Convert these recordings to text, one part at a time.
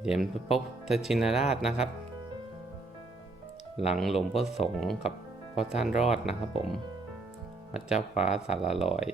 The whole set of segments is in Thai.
เหรียญพระพุทธชินราชนะครับ หลังหลวงพ่อสงฆ์กับพ่อท่านรอดนะครับผมพระเจ้าฟ้าสารลอย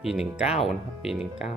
ปีหนึ่งเก้านะครับปีหนึ่งเก้า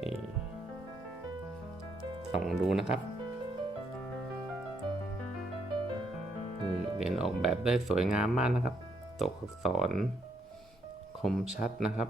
นี่ส่องดูนะครับเหรียญออกแบบได้สวยงามมากนะครับตกอักษรคมชัดนะครับ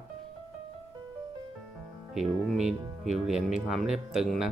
ผิวมีผิวเหรียญมีความเรียบตึงนะ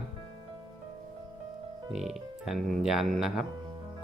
นี่ยันยันนะครับ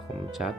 คมชัด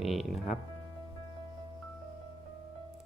นี่นะครับ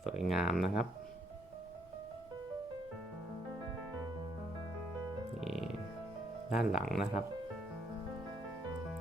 สวยงามนะครับนี่ด้านหลังนะครับ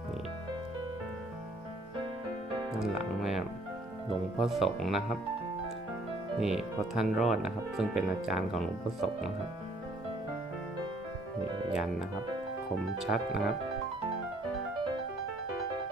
นี่ด้านหลังเนี่ยหลวงพ่อสงนะครับ นี่พระท่านรอดนะครับ ซึ่งเป็นอาจารย์ของหลวงพ่อสงฆ์นะครับนี่ยันนะครับ คมชัดนะครับ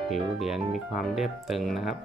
ผิวเหรียญมีความเรียบตึงนะครับ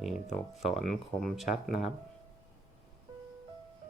นี่ตัวอักษรคมชัดนะครับ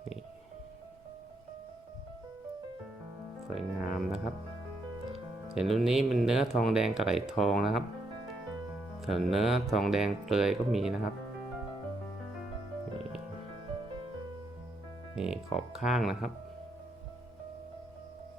นี่สวยงามนะครับเหรียญรุ่นนี้เป็นเนื้อทองแดงกระไหลทองนะครับส่วนเนื้อทองแดงเปลือยก็มีนะครับ นี่ขอบข้างนะครับ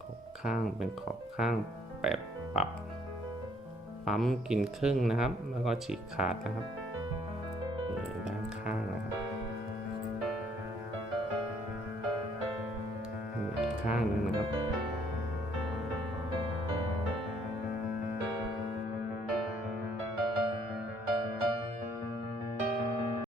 ขอบข้างเป็นขอบข้างแปบปรับปั๊มกินครึ่งนะครับ แล้วก็ฉีกขาดนะครับนี่ด้านข้างนะครับนี่อีกข้างหนึงนะครับ